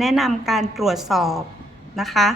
แนะนำการตรวจสอบนะคะ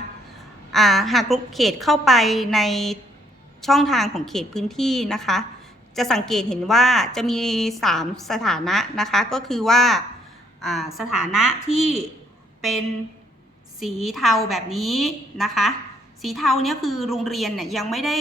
าหากลูกเขตเข้าไปในช่องทางของเขตพื้นที่นะคะ จะสังเกตเห็นว่าจะมี 3 สถานะนะคะก็คือว่าาสถานะที่เป็นสีเทาแบบนี้นะคะ สีเทาเนี่ยคือโรงเรียนเนี่ยยังไม่ได้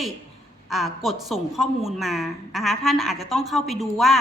กดส่งข้อมูลมานะคะ ท่านอาจจะต้องเข้าไปดูว่า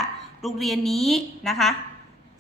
โรงเรียนนี้นะคะ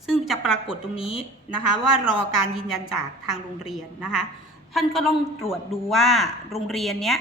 ซึ่งจะปรากฏตรงนี้นะคะว่ารอการยืนยันจากทางโรงเรียนนะคะ ท่านก็ต้องตรวจดูว่าโรงเรียนเนี้ย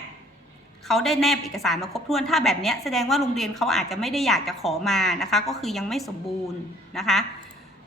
เขาได้แนบเอกสารมาครบถ้วนถ้าแบบเนี้ยแสดงว่าโรงเรียนเขาอาจจะไม่ได้อยากจะขอมานะคะ ก็คือยังไม่สมบูรณ์นะคะ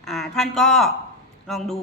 อ่าท่านก็ลองดู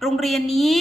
โรงเรียนนี้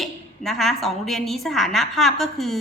นะคะสองโรงเรียนนี้สถานะภาพก็คือ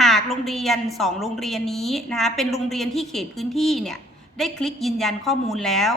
หากโรงเรียนสองโรงเรียนนี้นะคะเป็นโรงเรียนที่เขตพื้นที่เนี่ยได้คลิกยืนยันข้อมูลแล้ว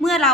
เมื่อเรา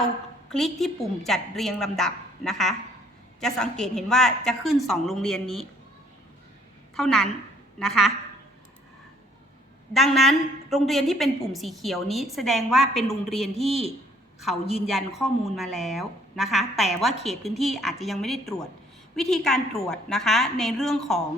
คลิกที่ปุ่มจัดเรียงลำดับนะคะ จะสังเกตเห็นว่าจะขึ้น 2 โรงเรียนนี้ เท่านั้นนะคะ ดังนั้นโรงเรียนที่เป็นปุ่มสีเขียวนี้แสดงว่าเป็นโรงเรียนที่เขายืนยันข้อมูลมาแล้วนะคะ แต่ว่าเขตพื้นที่อาจจะยังไม่ได้ตรวจ วิธีการตรวจนะคะในเรื่องของ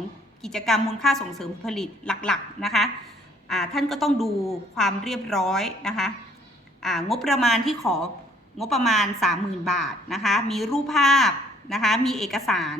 กิจกรรมมูลค่าส่งเสริมผลิตหลักๆนะคะท่านก็ต้องดูความเรียบร้อยนะคะงบประมาณที่ขอ งบประมาณ 30,000 บาทนะคะ มีรูปภาพนะคะ มีเอกสาร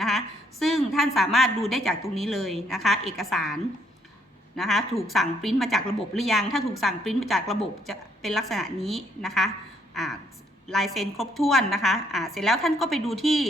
นะคะ ซึ่งท่านสามารถดูได้จากตรงนี้เลยนะคะ เอกสารนะคะ ถูกสั่งปริ้นมาจากระบบหรือยัง ถ้าถูกสั่งปริ้นมาจากระบบจะเป็นลักษณะนี้นะคะอ่าลายเซ็นครบถ้วนนะคะอ่าเสร็จแล้วท่านก็ไปดูที่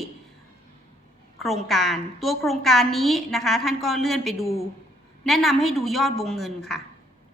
โครงการ ตัวโครงการนี้นะคะ ท่านก็เลื่อนไปดู แนะนำให้ดูยอดวงเงินค่ะ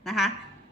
นะคะ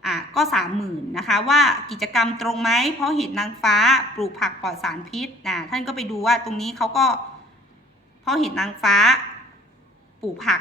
อะก็สามหมื่นนะคะว่ากิจกรรมตรงไหมเพราะเห็ดนางฟ้าปลูกผักปลอดสารพิษนะท่านก็ไปดูว่าตรงนี้เขาก็ เพราะเห็ดนางฟ้าปลูกผัก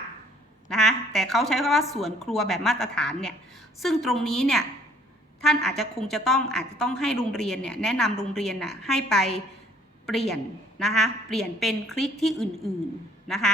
นะคะแต่เขาใช้คำว่าสวนครัวแบบมาตรฐานเนี่ยซึ่งตรงนี้เนี่ยท่านอาจจะคงจะต้องอาจจะต้องให้โรงเรียนเนี่ยแนะนำโรงเรียนน่ะให้ไปเปลี่ยนนะคะเปลี่ยนเป็นคลิกที่อื่นๆนะคะ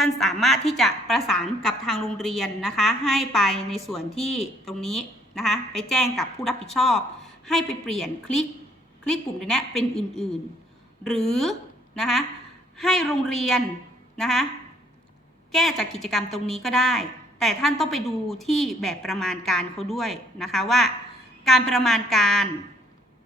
ท่านสามารถที่จะประสานกับทางโรงเรียนนะคะ ให้ไปในส่วนที่ตรงนี้นะคะ ไปแจ้งกับผู้รับผิดชอบ ให้ไปเปลี่ยนคลิกคลิกปุ่มตรงนี้เป็นอื่นๆ หรือนะคะให้โรงเรียนนะคะแก้จากกิจกรรมตรงนี้ก็ได้ แต่ท่านต้องไปดูที่แบบประมาณการเขาด้วยนะคะว่า การประมาณการ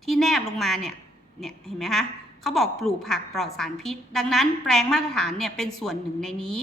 ที่แนบลงมาเนี่ยเนี่ยเห็นไหมคะ เขาบอกปลูกผักปลอดสารพิษ ดังนั้นแปลงมาตรฐานเนี่ยเป็นส่วนหนึ่งในนี้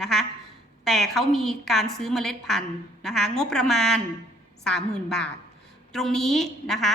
นะคะ แต่เขามีการซื้อเมล็ดพันธุ์นะคะงบประมาณ 30,000 บาท ตรงนี้นะคะ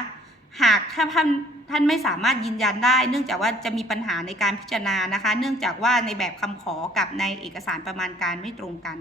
หากถ้าท่านท่านไม่สามารถยืนยันได้ เนื่องจากว่าจะมีปัญหาในการพิจารณานะคะ เนื่องจากว่าในแบบคำขอกับในเอกสารประมาณการไม่ตรงกัน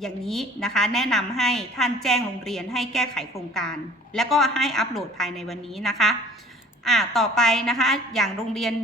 อย่างนี้นะคะ แนะนำให้ท่านแจ้งโรงเรียนให้แก้ไขโครงการ แล้วก็ให้อัปโหลดภายในวันนี้นะคะ อ่าต่อไปนะคะอย่างโรงเรียน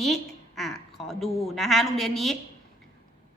นี้อ่าขอดูนะคะโรงเรียนนี้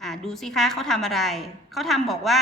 อ่าดูสิคะเขาทำอะไร เขาทำบอกว่า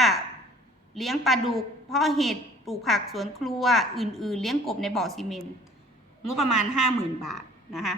เลี้ยงปลาดุกเพาะเห็ดปลูกผักสวนครัวอื่น ๆ เลี้ยงกบในบ่อซีเมนต์งบประมาณ 50,000 บาทนะคะ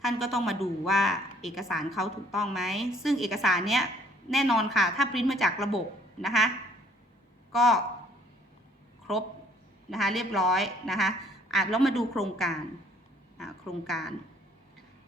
ท่านก็ต้องมาดูว่าเอกสารเขาถูกต้องไหม ซึ่งเอกสารเนี้ยแน่นอนค่ะ ถ้าปริ้นมาจากระบบนะคะ ก็ครบนะคะเรียบร้อยนะคะอะแล้วมาดูโครงการ ครงการ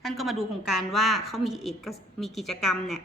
ท่านก็มาดูโครงการว่าเขามีเอกมีกิจกรรมเนี่ย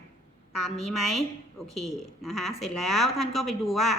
ตามนี้ไหมโอเคนะคะเสร็จแล้วท่านก็ไปดูว่า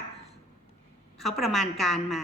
เขาประมาณการมา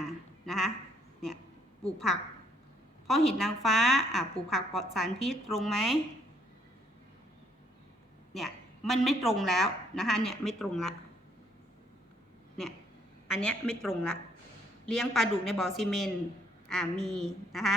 นะคะเนี่ยปลูกผักเพราะเห็ดนางฟ้าอ่าปลูกผักปลอดสารพิษตรงไหมเนี่ยมันไม่ตรงแล้วนะคะเนี่ยไม่ตรงละเนี่ยอันเนี้ยไม่ตรงละเลี้ยงปลาดุกในบ่อซีเมนต์อ่ามีนะคะ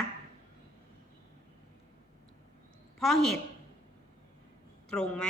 พราะเห็ด ตรงไหม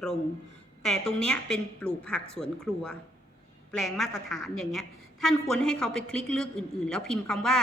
ตรง แต่ตรงเนี้ยเป็นปลูกผักสวนครัว แปลงมาตรฐานอย่างเงี้ย ท่านควรให้เขาไปคลิกเลือกอื่น ๆ แล้วพิมพ์คำว่า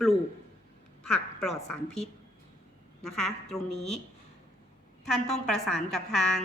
ปลูกผักปลอดสารพิษนะคะ ตรงนี้ท่านต้องประสานกับทาง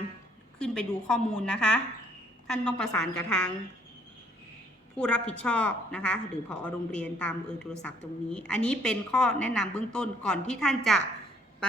ขึ้นไปดูข้อมูลนะคะ ท่านต้องประสานกับทาง ผู้รับผิดชอบนะคะ หรือพอโรงเรียนตามเบอร์โทรศัพท์ตรงนี้ อันนี้เป็นข้อแนะนำเบื้องต้นก่อนที่ท่านจะไป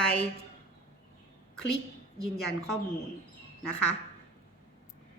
คลิกยืนยันข้อมูลนะคะ